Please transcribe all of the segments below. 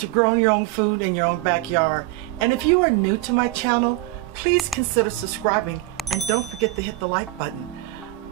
to growing your own food in your own backyard. And if you are new to my channel, please consider subscribing and don't forget to hit the like button.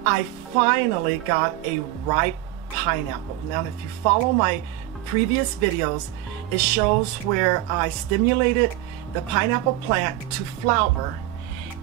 I finally got a ripe pineapple. Now if you follow my previous videos, it shows where I stimulated the pineapple plant to flower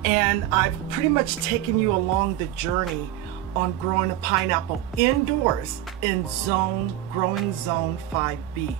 and I've pretty much taken you along the journey on growing a pineapple indoors in zone growing zone 5b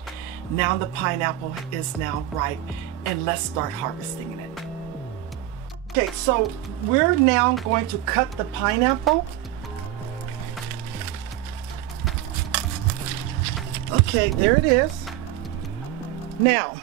now the pineapple is now ripe and let's start harvesting it. Okay so we're now going to cut the pineapple. Okay there it is. Now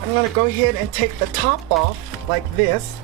I'm going to go ahead and take the top off like this.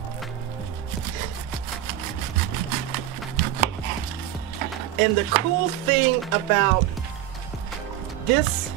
And the cool thing about this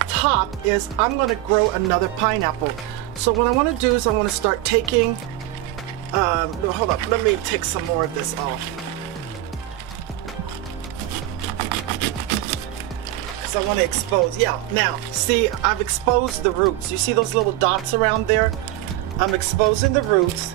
top is I'm going to grow another pineapple. So what I want to do is I want to start taking, um, no, hold up, let me take some more of this off. Cause I want to expose. Yeah, now, see, I've exposed the roots. You see those little dots around there? I'm exposing the roots,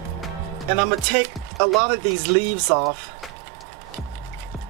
and I'm to take a lot of these leaves off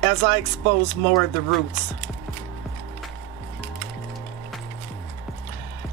as I expose more of the roots.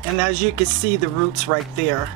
And as you can see, the roots right there.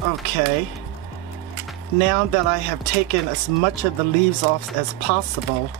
Okay. Now that I have taken as much of the leaves off as possible,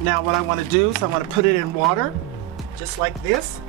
now what I want to do is I want to put it in water, just like this.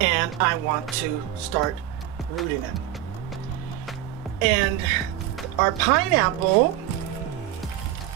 And I want to start rooting it. And our pineapple,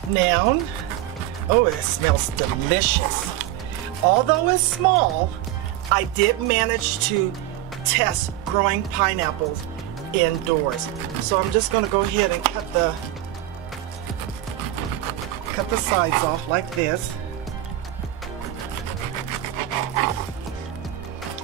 now, oh it smells delicious. Although it's small, I did manage to test growing pineapples indoors. So I'm just going to go ahead and cut the cut the sides off like this.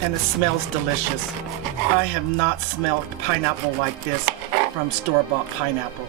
And it smells delicious. I have not smelled pineapple like this from store-bought pineapple.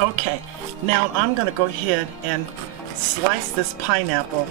Okay, now I'm going to go ahead and slice this pineapple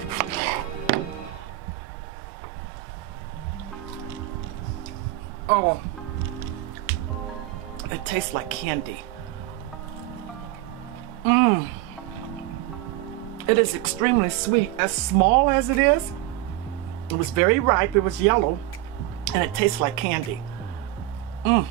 Oh, it tastes like candy. Mmm. It is extremely sweet. As small as it is, it was very ripe. It was yellow. And it tastes like candy. Mmm.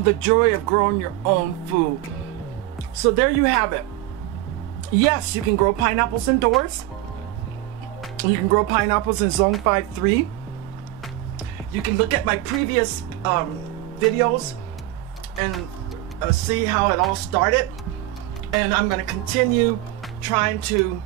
The joy of growing your own food. So there you have it. Yes, you can grow pineapples indoors. You can grow pineapples in Zone 5b. You can look at my previous um, videos and uh, see how it all started. And I'm going to continue trying to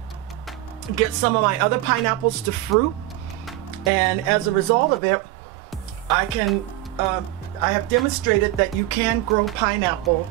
get some of my other pineapples to fruit. And as a result of it, I can, uh, I have demonstrated that you can grow pineapple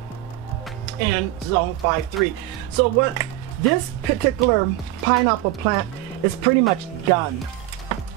in zone 5b. So what this particular pineapple plant is pretty much done.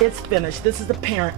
It's finished. This is the parent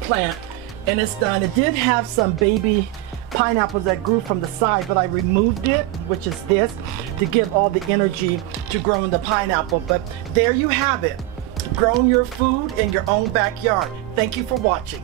plant and it's done. It did have some baby pineapples that grew from the side, but I removed it, which is this, to give all the energy to growing the pineapple. But there you have it, growing your food in your own backyard. Thank you for watching.